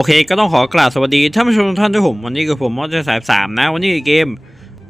โอเคก็ต้องขอกราบสวัสดีท่านผู้ชมทุกท่านด้วยผม วันนี้คือผมมอสสายสามนะ วันนี้เกม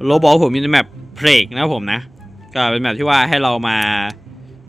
โลบอกผมมีในแมปเพลกนะผมนะ ก็เป็นแมปที่ว่าให้เรามา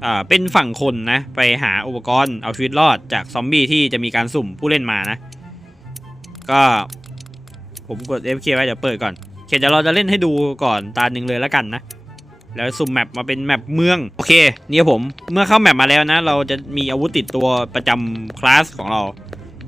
อ่าเป็นฝั่งคนนะ ไปหาอุปกรณ์เอาชีวิตรอดจากซอมบี้ที่จะมีการสุ่มผู้เล่นมานะ ก็ผมกด FK ไว้เดี๋ยวเปิดก่อนเคเดี๋ยวเราจะเล่นให้ดูก่อนตาหนึ่งเลยแล้วกันนะแล้วสุ่มแมปมาเป็นแมปเมืองโอเคเนี่ยผมเมื่อเข้าแมปมาแล้วนะ เราจะมีอาวุธติดตัวประจำคลาสของเรา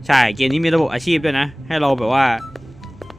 ใช่เกมนี้มีระบบอาชีพด้วยนะ ให้เราแบบว่า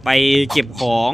ไปเก็บของ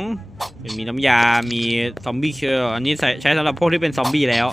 มีน้ำยา มีซอมบี้เชอร์อันนี้ใช้สำหรับพวกที่เป็นซอมบี้แล้ว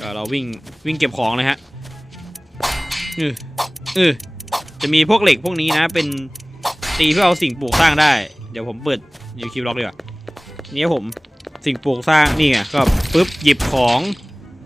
ก็เราวิ่งวิ่งเก็บของเลยฮะเออเออจะมีพวกเหล็กพวกนี้นะ เป็นตีเพื่อเอาสิ่งปลูกสร้างได้ เดี๋ยวผมเปิดยูคิวล็อกดีกว่านี่ผมสิ่งปลูกสร้างนี่ไงก็ปุ๊บหยิบของ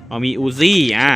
เอามีอูซี่อะ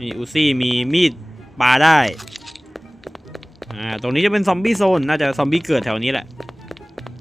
มีอูซี่มีมีดปาได้ อ่า ตรงนี้จะเป็นซอมบี้โซน น่าจะซอมบี้เกิดแถวนี้แหละ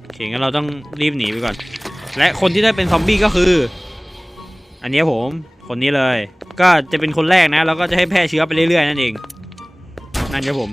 โอเคงั้นเราต้องรีบหนีไปก่อน และคนที่ได้เป็นซอมบี้ก็คือ อันนี้ผม คนนี้เลย ก็จะเป็นคนแรกนะ แล้วก็จะให้แพร่เชื้อไปเรื่อยๆนั่นเอง นั่นครับผม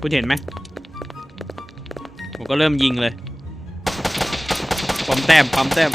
คุณเห็นไหมผมก็เริ่มยิงเลยปั๊มแต้มปั๊มแต้ม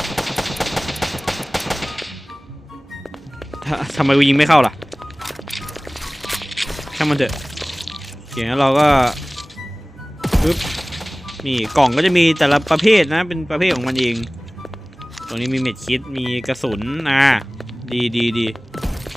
ทำไมกูยิงไม่เข้าล่ะช่างมันเถอะ เงั้นเราก็ปึ๊บนี่กล่องก็จะมีแต่ละประเภทนะ เป็นประเภทของมันเอง ตรงนี้มีเม็ดคิดมีกระสุนอ่าดีดีดี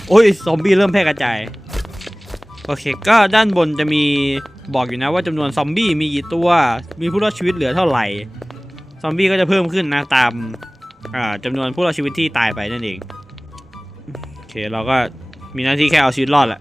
โอ้ยซอมบี้เริ่มแพร่กระจายโอเคก็ด้านบนจะมีบอกอยู่นะว่าจำนวนซอมบี้มีกี่ตัว มีผู้รอดชีวิตเหลือเท่าไหร่ ซอมบี้ก็จะเพิ่มขึ้นนะตามอ่าจำนวนผู้รอดชีวิตที่ตายไปนั่นเอง โอเคเราก็มีหน้าที่แค่เอาชีวิตรอดแหละ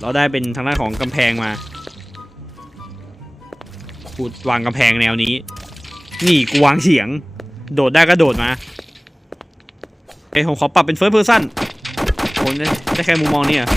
เราได้เป็นทางด้านของกำแพงมากูวางกำแพงแนวนี้ นี่กูวางเฉียง โดดได้ก็โดดมาเอ้ยผมขอปรับเป็นเฟิร์สเพอร์ซันผมได้แค่มุมมองนี่อะ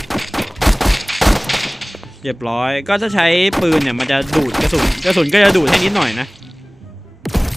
เรียบร้อย ก็จะใช้ปืนเนี่ยมันจะดูดกระสุน กระสุนก็จะดูดให้นิดหน่อยนะ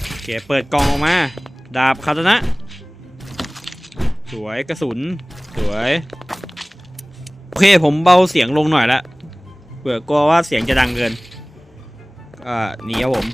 โอเค เปิดกล่องออกมา ดาบคาตานะ สวยกระสุน สวย โอเคผมเบาเสียงลงหน่อยละเผื่อกลัวว่าเสียงจะดังเกินอ่านี่ครับผม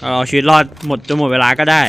เอาชีวิตรอดหมดจนหมดเวลาก็ได้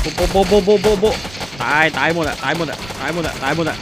โบโบโบโบโบโบตายตายหมดอะตายหมดอะตายหมดอะตายหมดอะ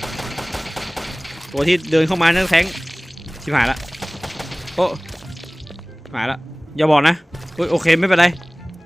ตัวที่เดินเข้ามานั่นแทงชิบหายละโอ้หายละอย่าบอกนะโอเคไม่เป็นไร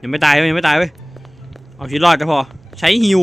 ยังไม่ตายยังไม่ตายเว้ยเอาชีวิตรอดก็พอใช้ฮิว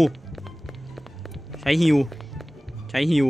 ช้ฮิว ใช้ฮิว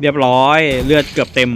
เรียบร้อย เลือดเกือบเต็ม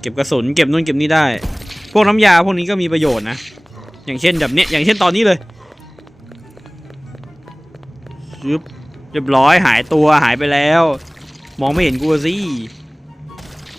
เก็บกระสุน เก็บนู่นเก็บนี่ได้ พวกน้ำยาพวกนี้ก็มีประโยชน์นะ อย่างเช่นแบบเนี้ย อย่างเช่นตอนนี้เลยชึบเรียบร้อยหายตัวหายไปแล้ว มองไม่เห็นกูสิ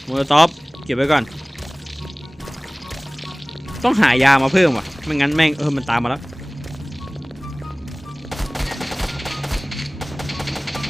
โมโนท็อปเก็บไว้ก่อน ต้องหายามาเพิ่มว่ะ ไม่งั้นแม่งเออมันตามมาแล้ว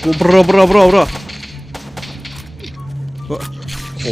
กูโปรโปรโปรโปรโอ้โห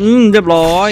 อืมเรียบร้อย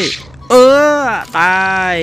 เออ ตาย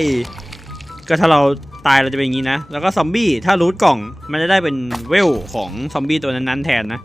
ก็ถ้าเราตายเราจะเป็นอย่างนี้นะ แล้วก็ซอมบี้ถ้ารูทกล่อง มันจะได้เป็นเวลของซอมบี้ตัวนั้นๆแทนนะ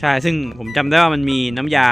ใช่ ซึ่งผมจำได้ว่ามันมีน้ำยา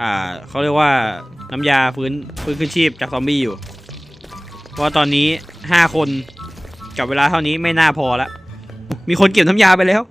อ่าเขาเรียกว่าน้ำยาฟื้นฟื้นคืนชีพจากซอมบี้อยู่ เพราะว่าตอนนี้5คนกับเวลาเท่านี้ไม่น่าพอและ มีคนเก็บน้ำยาไปแล้ว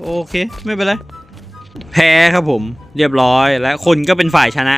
โอเค ไม่เป็นไร แพ้ครับผม เรียบร้อย และคนก็เป็นฝ่ายชนะ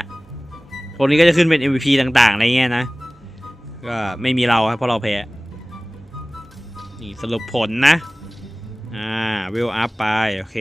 คนนี้ก็จะขึ้นเป็น MVP ต่างๆอะไรเงี้ยนะ ก็ไม่มีเราครับเพราะเราแพ้ นี่สรุปผลนะ อ่าวิวอัพไป โอเค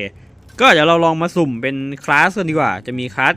ก็เดี๋ยวเราลองมาสุ่มเป็นคลาสกันดีกว่า จะมีคลาส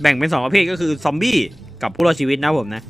แบ่งเป็น2ประเภทก็คือซอมบี้กับผู้รอดชีวิตนะผมนะ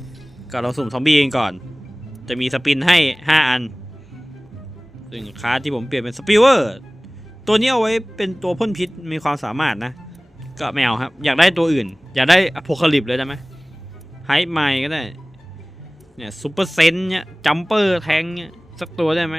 ก็เราสุ่มซอมบี้กันก่อน จะมีสปินให้ 5 อัน ซึ่งคลาสที่ผมเปลี่ยนเป็นสปิเวอร์ตัวนี้เอาไว้เป็นตัวพ่นพิษมีความสามารถนะ ก็ไม่เอาครับ อยากได้ตัวอื่น อยากได้อโพคาลิปเลยได้ไหมไฮไมก็ได้เนี่ยซูเปอร์เซนเนี่ยจัมเปอร์แทงเนี่ยสักตัวได้ไหม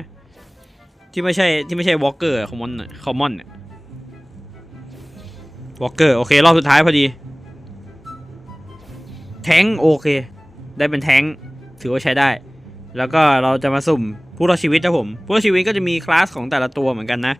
ที่ไม่ใช่ที่ไม่ใช่วอลเกอร์คอมมอนคอมมอนเนี่ยวอลเกอร์โอเค รอบสุดท้ายพอดี แทงโอเค ได้เป็นแทงถือว่าใช้ได้ แล้วก็เราจะมาสุ่มผู้รอดชีวิตนะผม ผู้รอดชีวิตก็จะมีคลาสของแต่ละตัวเหมือนกันนะ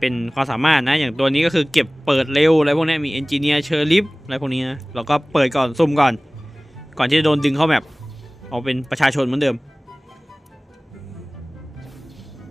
เป็นความสามารถนะ อย่างตัวนี้ก็คือเก็บเปิดเร็วอะไรพวกนี้มีเอนจิเนียร์เชอร์ลิฟอะไรพวกนี้นะเราก็เปิดก่อนซุ่มก่อน ก่อนที่จะโดนดึงเข้าแมปเอาเป็นประชาชนเหมือนเดิม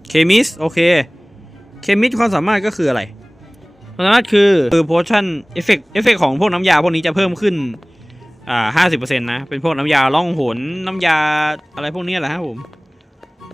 เคมิสโอเคเคมิสความสามารถก็คืออะไรความสามารถคือคือโพชั่นเอฟเฟกเอฟเฟกของพวกน้ำยาพวกนี้จะเพิ่มขึ้น อ่าห้าสิบเปอร์เซ็นต์นะ เป็นพวกน้ำยาล่องหน น้ำยาอะไรพวกนี้แหละครับผม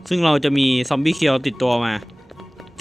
ซึ่งเราจะมีซอมบี้เคียวติดตัวมา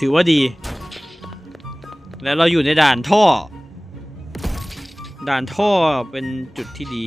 ถือว่าดี แล้วเราอยู่ในด่านท่อ ด่านท่อเป็นจุดที่ดี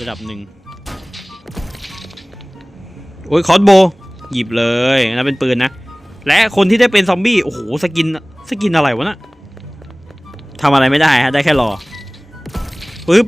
ระดับหนึ่งโอ้ยคอสโบ หยิบเลยนะเป็นปืนนะ และคนที่ได้เป็นซอมบี้ โอ้โห สกิน สกินอะไรวะนะ่ะทำอะไรไม่ได้ฮะ ได้แค่รอปึ๊บ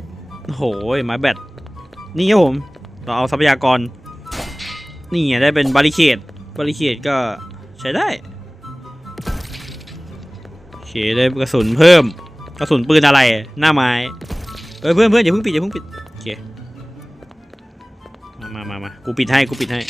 โอ้โหไม้แบตนี่ครับผมเราเอาทรัพยากร นี่ไงได้เป็นบาริเคดบาริเคดก็ใช้ได้โอเคได้กระสุนเพิ่มกระสุนปืนอะไรหน้าไม้เอ้ยเพื่อนเพื่อนอย่าเพิ่งปิดอย่าเพิ่งปิดโอเคมามามามากูปิดให้กูปิดให้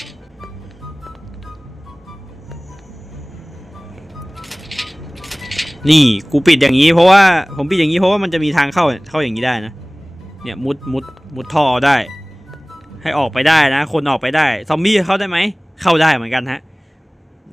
นี่กูปิดอย่างนี้เพราะว่าผมปิดอย่างนี้เพราะว่ามันจะมีทางเข้าเข้าอย่างนี้ได้นะ เนี่ยมุดมุดมุดท่อได้ ให้ออกไปได้นะ คนออกไปได้ ซอมบี้เข้าได้ไหม เข้าได้เหมือนกันฮะ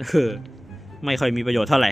เออไม่ค่อยมีประโยชน์เท่าไหร่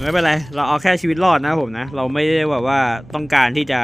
ไม่เป็นไร เราเอาแค่ชีวิตรอดนะผมนะ เราไม่ได้แบบว่าต้องการที่จะ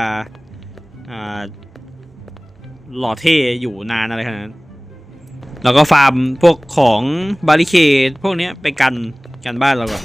อ่าหล่อเท่อยู่นานอะไรขนาดนั้นเราก็ฟาร์มพวกของบาริเคดพวกเนี้ยไปกันกันบ้านเราก่อน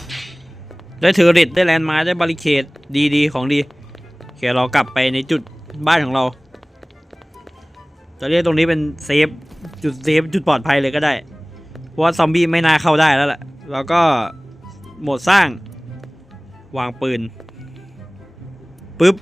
ได้เทอร์เรตได้แลนด์มาร์ได้บาริเคดดีดีๆของดี เคเรากลับไปในจุดบ้านของเรา จะเรียกตรงนี้เป็นเซฟจุดเซฟจุดปลอดภัยเลยก็ได้ เพราะว่าซอมบี้ไม่น่าเข้าได้แล้วแหละ แล้วก็โหมดสร้าง วางปืนปุ๊บ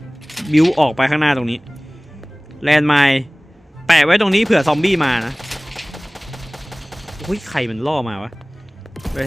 บิวออกไปข้างหน้าตรงนี้ แลนด์ไมล์แปะไว้ตรงนี้เผื่อซอมบี้มานะอุ้ยใครมันล่อมาวะ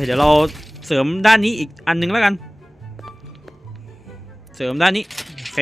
เดี๋ยวเราเสริมด้านนี้อีกอันหนึงแล้วกัน เสริมด้านนี้ เค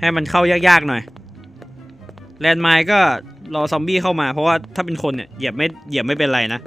ให้มันเข้ายากๆหน่อย แลนด์ไมล์ก็รอซอมบี้เข้ามาเพราะว่าถ้าเป็นคนเนี่ยเหยียบไม่เหยียบไม่เป็นไรนะ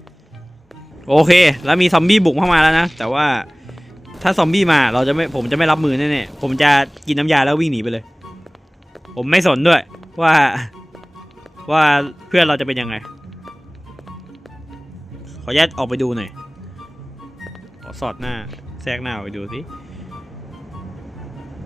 โอเค แล้วมีซอมบี้บุกเข้ามาแล้วนะ แต่ว่าถ้าซอมบี้มาเราจะไม่ผมจะไม่รับมือแน่ๆผมจะกินน้ำยาแล้ววิ่งหนีไปเลย ผมไม่สนด้วย ว่า ว่าเพื่อนเราจะเป็นยังไง ขอแยกออกไปดูหน่อยขอสอดหน้าแทรกหน้าออกไปดูสิ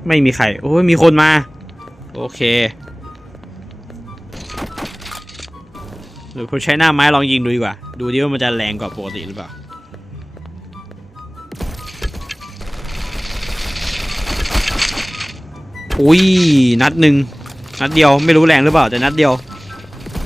ไม่มีใคร โอ้ยมีคนมา โอเคหรือผมใช้หน้าไม้ลองยิงดูดีกว่า ดูดิว่ามันจะแรงกว่าปกติหรือเปล่าอุ้ยนัดหนึ่งนัดเดียวไม่รู้แรงหรือเปล่าแต่นัดเดียว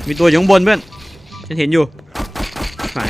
มีตัวอยู่ข้างบนเพื่อนฉันเห็นอยู่ไหน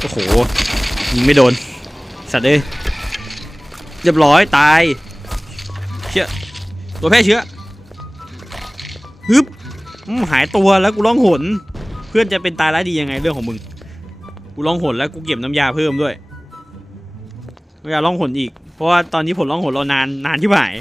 โอ้โหยิงไม่โดน สัตว์เลย เรียบร้อยตายเชี่ยตัวแพร่เชื้อฮึบหายตัวแล้วกูร้องหน เพื่อนจะเป็นตายร้ายดียังไงเรื่องของมึง กูร้องหนแล้วกูเก็บน้ำยาเพิ่มด้วยน้ำยาร้องหนอีก เพราะว่าตอนนี้ผลร้องหนเรานานนานที่หาย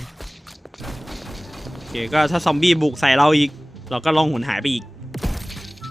โอเคก็ถ้าซอมบี้บุกใส่เราอีก เราก็ร้องหนหายไปอีก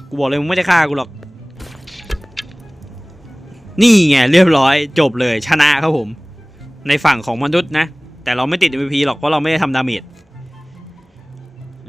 กูบอกเลยมึงไม่ได้ฆ่ากูหรอก นี่ไงเรียบร้อยจบเลยชนะครับผม ในฝั่งของมนุษย์นะ แต่เราไม่ติด MVP หรอกเพราะเราไม่ได้ทำดาเมจ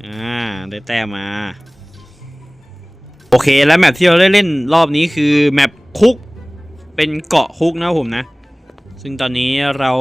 อ่าได้แต้มมา โอเคแล้วแมปที่เราได้เล่นรอบนี้คือแมปคุกเป็นเกาะคุกนะผมนะ ซึ่งตอนนี้เรา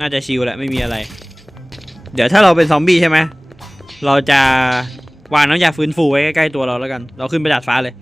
น่าจะชิลแล้วไม่มีอะไร เดี๋ยวถ้าเราเป็นซอมบี้ใช่ไหมเราจะวางน้ำยาฟื้นฟูไว้ใกล้ๆตัวเราแล้วกัน เราขึ้นไปดาดฟ้าเลย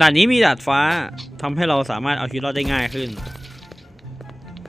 ด่านนี้มีดาดฟ้าทำให้เราสามารถเอาชีวิตรอดได้ง่ายขึ้น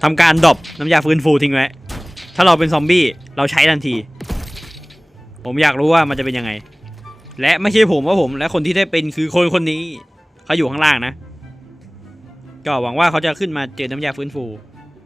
ทำการดรอปน้ำยาฟื้นฟูทิ้งไว้ ถ้าเราเป็นซอมบี้เราใช้ทันที ผมอยากรู้ว่ามันจะเป็นยังไง และไม่ใช่ผมว่าผม และคนที่ได้เป็นคือคนคนนี้เขาอยู่ข้างล่างนะ ก็หวังว่าเขาจะขึ้นมาเจอน้ำยาฟื้นฟู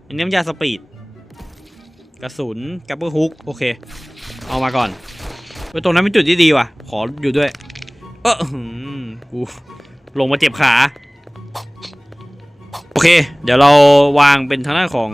อันนี้น้ำยาสปีดกระสุนกับเบอร์ฮุกโอเค เอามาก่อนเว้ยตรงนั้นเป็นจุดที่ดีว่ะ ขออยู่ด้วย เออหือกูลงมาเจ็บขา โอเค เดี๋ยวเราวางเป็นทางด้านของ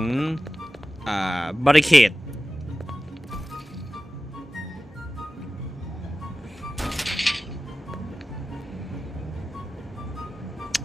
อ่าบริเคด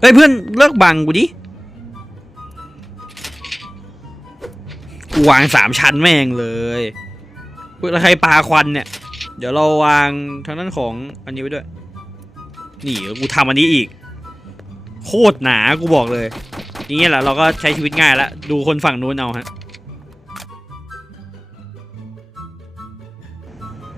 เฮ้ยเพื่อนเลิกบังกูดิกูวางสามชั้นแม่งเลยเพื่อแล้วใครปลาควันเนี่ย เดี๋ยวเราวางทางด้านของอันนี้ไว้ด้วย นี่กูทำอันนี้อีก โคตรหนากูบอกเลย อย่างเงี้ยแหละเราก็ใช้ชีวิตง่ายละดูคนฝั่งนู้นเอาฮะ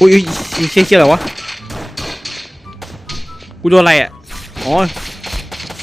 อุ้ยอุ้ยเชี่ยเชี่ยอะไรวะกูโดนอะไรอะอ๋อ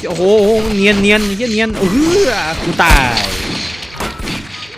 โอ้โหเนียนเนียนเฮียเนียนเออกูตาย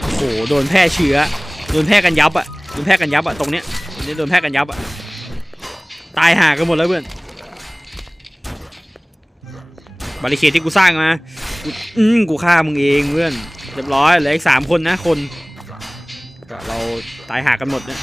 โอ้โหโดนแพร่เชื้อโดนแพร่กันยับอะโดนแพร่กันยับอะตรงเนี้ยนี้โดนแพร่กันยับอะตายห่ากันหมดแล้วเพื่อน บาริเคที่กูสร้างมากูอืมกูฆ่ามึงเองเพื่อนเรียบร้อยเหลืออีกสามคนนะคนก็เราตายหากันหมดเนี่ย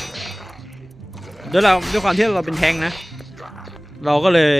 ด้วยเราด้วยความที่เราเป็นแทงนะ เราก็เลย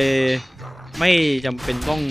ไม่จำเป็นต้อง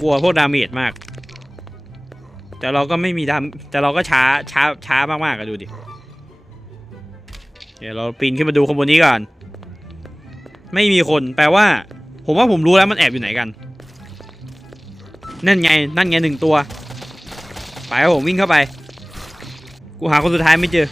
กลัวพวกดาเมจมาก แต่เราก็ไม่มีดามแต่เราก็ช้าช้าช้ามากๆอะดูดิเดี๋ยวเราปีนขึ้นมาดูข้างบนนี้ก่อน ไม่มีคนแปลว่า ผมว่าผมรู้แล้วมันแอบอยู่ไหนกัน นั่นไง นั่นไงหนึ่งตัว ไปครับผมวิ่งเข้าไป กูหาคนสุดท้ายไม่เจอ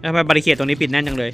แล้วทำไมบาริเคดตรงนี้ปิดแน่นจังเลย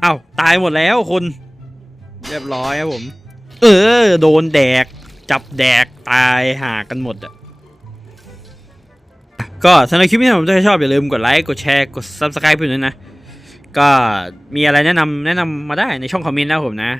เอ้าตายหมดแล้วคน เรียบร้อยครับผม เออ โดนแดก จับแดก ตายหากันหมดอะก็สำหรับคลิปนี้ผมถ้าชอบอย่าลืมกดไลค์กดแชร์กด subscribe เพื่อนด้วยนะ ก็มีอะไรแนะนำแนะนำมาได้ในช่องคอมเมนต์นะผมนะ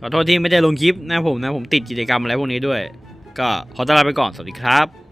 ขอโทษที่ไม่ได้ลงคลิปนะผมนะผมติดกิจกรรมอะไรพวกนี้ด้วย ก็ขอตลาไปก่อนสวัสดีครับ